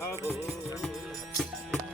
হব।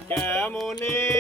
কেমনে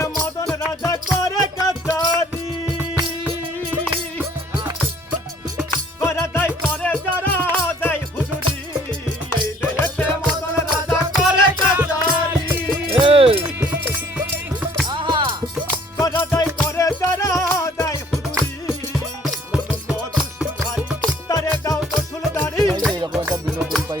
আপনারা বিনোদন পাই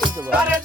বুঝতে পারেন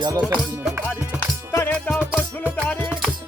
এলাকার বিনোদন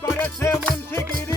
করেছে মুন্সিগির